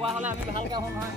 কোৱা হ'লে আমি ভালকৈ আহোঁ নহয়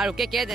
Claro, ¿qué queda?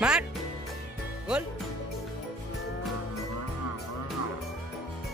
Mar. Gol.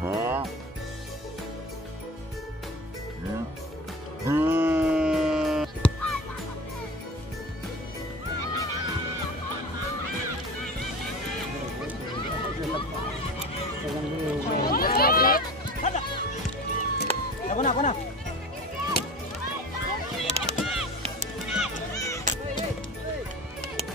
Ah.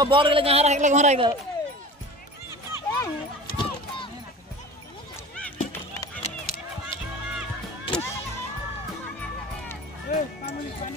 अब बर्गले जहाँ राखेको वहाँ राखेको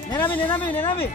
नेनामी नेनामी नेनामी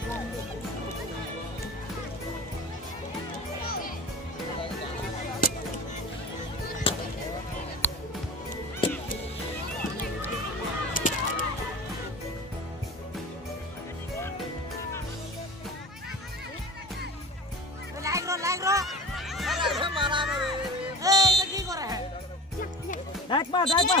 একবার একবার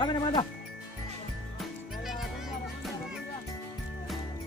আমি না মাজা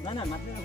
না না মাতলে না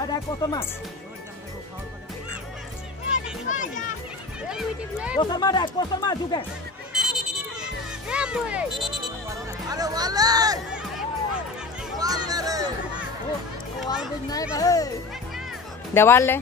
আরে কত মাছ কত মাছ দেখ কত মাছ ঢুকে দেৱালে এ দেওয়ালে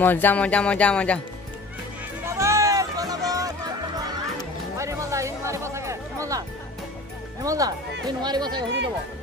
মজা মজা মজা মজা। হিমলদার হিমলদার হিমলদার হিমলদার হিমলদার হিমলদার হিমলদার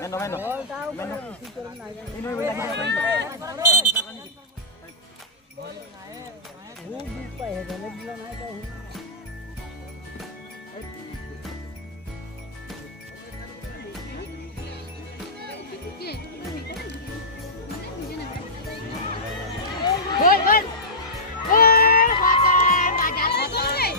Meno, meno. Meno. Ini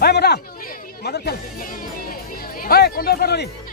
Hey, Mota! Mother, tell! Hey, Kondor, kontrol ni.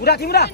Udah, tim udah.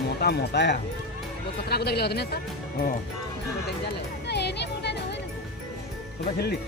Mota, mota 김우라. मोटा मोटा है वो कचरा कुदा के लिए होते ना सर ओ तो एनी मोटा ना हो ना सुबह खेल ली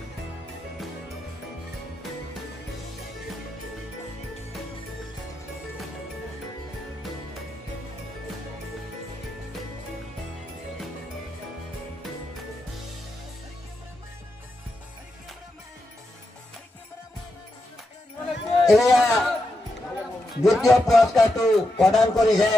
দ্বিতীয় পুৰস্কাৰটো প্ৰদান কৰিছে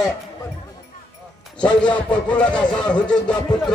স্বৰ্গীয় প্ৰফুল্ল দাসৰ সুযোগ্য পুত্ৰ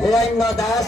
হিৰণ্য দাস।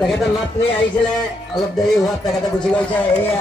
তেখেতৰ মাতৃ আহিছিলে অলপ দেৰি হোৱাত তেখেতে গুচি গৈছে এয়া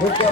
দ্বিতীয়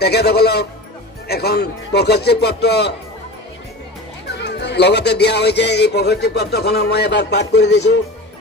তেখেতসকলক এখন প্ৰশস্তি পত্ৰ লগতে দিয়া হৈছে এই প্ৰশস্তি পত্ৰখনৰ মই এবাৰ পাঠ কৰি দিছো।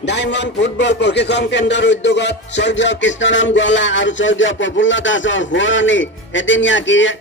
ডায়মণ্ড ফুটবল প্ৰশিক্ষণ কেন্দ্ৰৰ উদ্যোগত স্বৰ্গীয় কৃষ্ণৰাম গোৱালা আৰু স্বৰ্গীয় প্ৰফুল্ল দাসৰ সোঁৱৰণি এদিনীয়া ক্ৰীড়া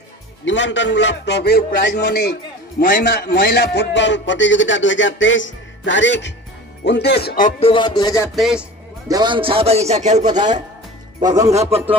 নিমন্ত্ৰণমূলক ট্ৰফি প্ৰাইজ মণি মহিলা ফুটবল প্ৰতিযোগিতা দুহেজাৰ তেইছ তাৰিখ ঊনত্ৰিছ অক্টোবৰ দুহেজাৰ তেইছ। দেৱান চাহ বাগিচা খেলপথাৰ। প্ৰশংসা পত্ৰ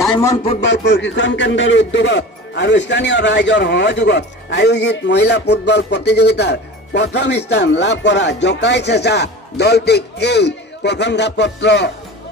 ডায়মণ্ড ফুটবল প্ৰশিক্ষণ কেন্দ্ৰৰ উদ্যোগত আৰু স্থানীয় ৰাইজৰ সহযোগত আয়োজিত মহিলা ফুটবল প্ৰতিযোগিতাৰ প্ৰথম স্থান লাভ কৰা জকাই চেঁচা দলটিক এই প্ৰশংসা পত্ৰ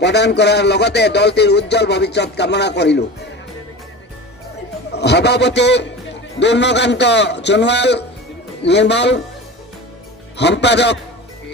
প্ৰদান কৰাৰ লগতে দলটিৰ উজ্জ্বল ভৱিষ্যত কামনা কৰিলো। সভাপতি দুৰ্ণকান্ত সোণোৱাল নিৰ্মল সম্পাদক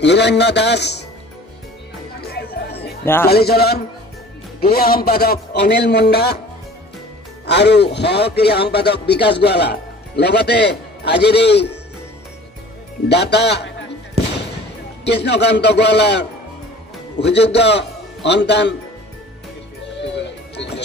হিৰণ্য দাস কালীচৰণ ক্ৰীড়া সম্পাদক অনিল মুণ্ডা আৰু সহ ক্ৰীড়া সম্পাদক বিকাশ গোৱালা লগতে আজিৰ এই দাতা কৃষ্ণকান্ত গোৱালাৰ সুযোগ্য সন্তান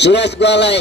সুৰেশ গোৱালাই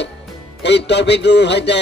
এই ট্ৰফিটোৰ সৈতে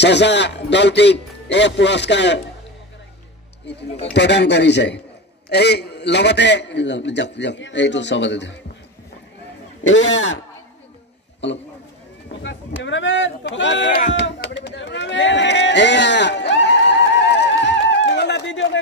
চেঁচা দলটিক এই পুৰস্কাৰ প্ৰদান কৰিছে এই লগতে যাওক যাওক এইটো চবতে। এয়া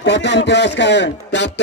প্রথম পুরস্কার প্রাপ্ত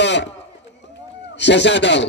শেষা দল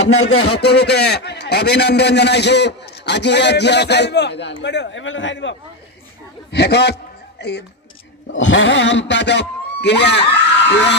আপনার সকলকে অভিনন্দন জানাই আজি যখন শেষ সহ সম্পাদক Gila. Gila.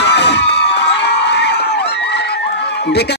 Dekat